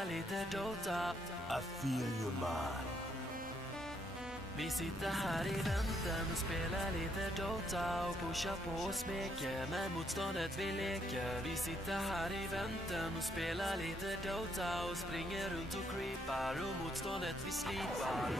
spelar lite Dota. I feel you man. Vi sitter här i väntan och spelar lite Dota och pushar på och smeker med motståndet vi leker. Vi sitter här i väntan och spelar lite Dota och springer runt och creepar och motståndet vi slipar.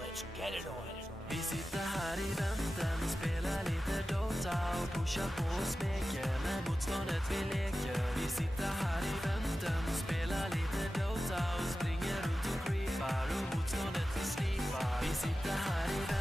Let's get it on. Vi sitter här i väntan spelar lite Dota och pushar på och smeker med motståndet vi leker. Vi sitter här i väntan spelar lite Dota och springer runt och creepar och motståndet vi slipar. Vi sitter här i väntan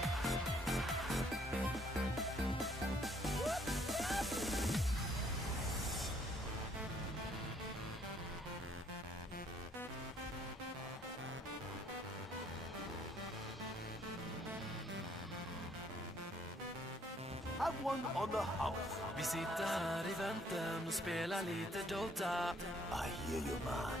Have one on the house. Vi sitter här i väntan och spelar lite Dota. I hear you man.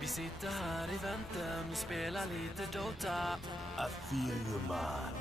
Vi sitter här i väntan och spelar lite Dota. I feel you man.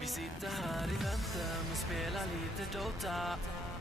Vi sitter här i väntan och spelar lite Dota.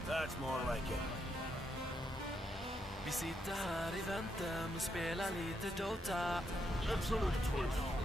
That's more like it. Vi sitter här i väntan och spelar lite Dota. Absolute choice.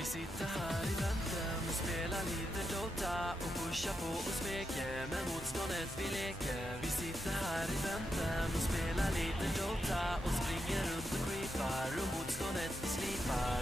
Vi sitter här i väntan och spelar lite Dota och pushar på och smeker med motståndet vi leker. Vi sitter här i väntan och spelar lite Dota och springer runt och creepar och motståndet vi slipar.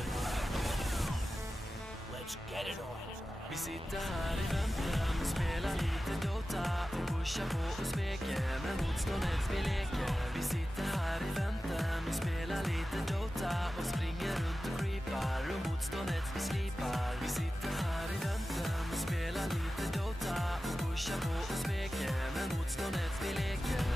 Let's get it on. Vi sitter här i väntan och spelar lite Dota och pushar på och smeker med motståndet vi leker.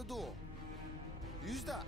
The door? Who's that?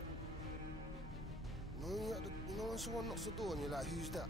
You know when someone knocks the door and you're like, who's that?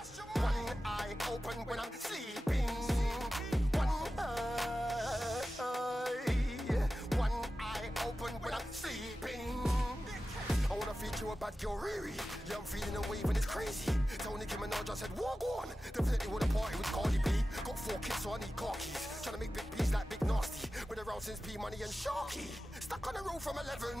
A Riri. Yeah, I'm feeling a wave and it's crazy. Tell Nicki Minaj, I said, walk on. Definitely wanna party with Cardi B. Got four kids, so I need car keys. Tryna make big P's like Big Narstie. Been around since P Money and Sharky. Stuck on the road from 11.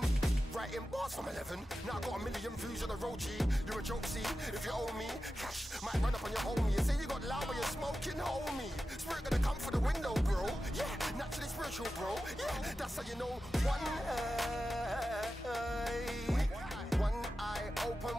Writing bars from 11. Now I got a million views on the road, G. You're a joke, see. If you owe me, cash might run up on your homie. And say you got loud, but you're smoking, homie. Spirit gonna come for the window, bro. Yeah, naturally spiritual, bro. Yeah, that's how you know. One.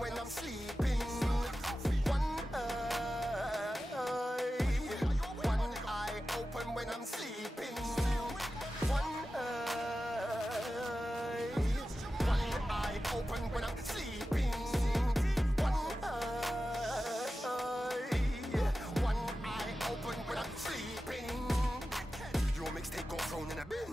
When I'm sleeping.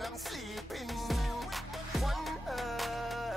when I'm sleeping. One eye,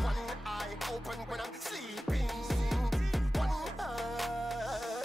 one eye open when I'm sleeping. One eye,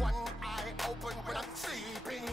one eye open when I'm sleeping.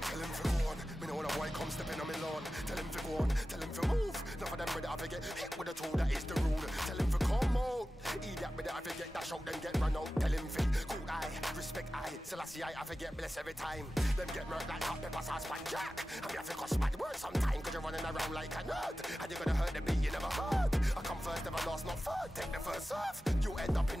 Tell him to go on, me know the boy come stepping on me lawn. Tell him to go on, tell him to move. None of them ready I forget. hit with a tool, that is the rule. Tell him to come out. Eat that, but I forget that shot. then get run out. Tell him fit. Cool eye, respect eye. Selassie I, I forget bless every time them get murked like hot pepper sauce pan jack. And you have to cuss mad words sometime, cause you're running around like a nerd. And you're gonna hurt the beat you never heard. I come first, never lost, not third. Take the first serve, you end up in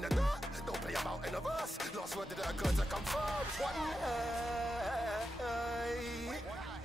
the dirt. Don't play about in a verse. Lost word that occurred to confirm. One eye,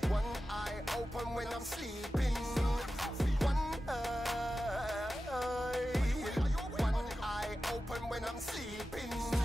one eye open when I'm sleeping. One eye, one eye open when I'm sleeping.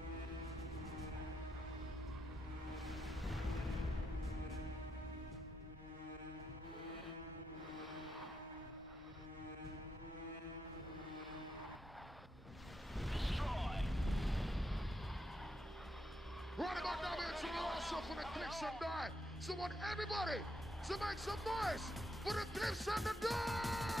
up for the cliffs and die. So want everybody to make some noise for the cliffs and the die!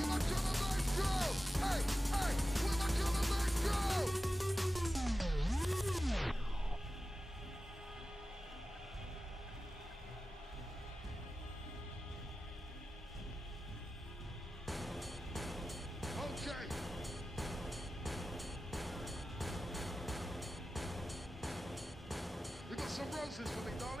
chances for McDonald.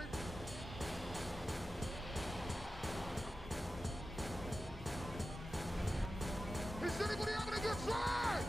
Is anybody having a good try?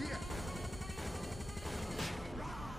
Yeah.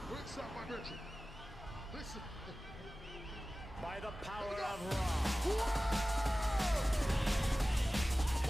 Good shot by Richard. Listen. By the power of Raw. Whoa!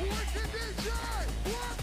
What condition? What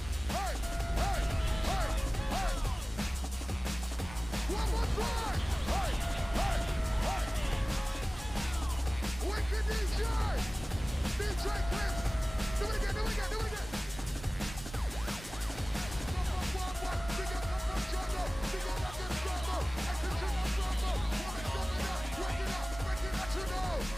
Strike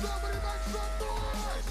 Somebody make some noise!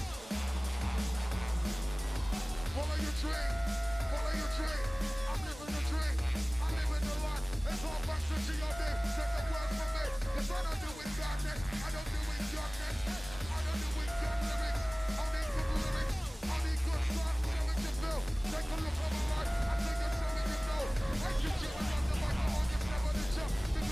Follow your dreams?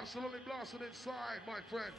absolutely blasting inside, my friend.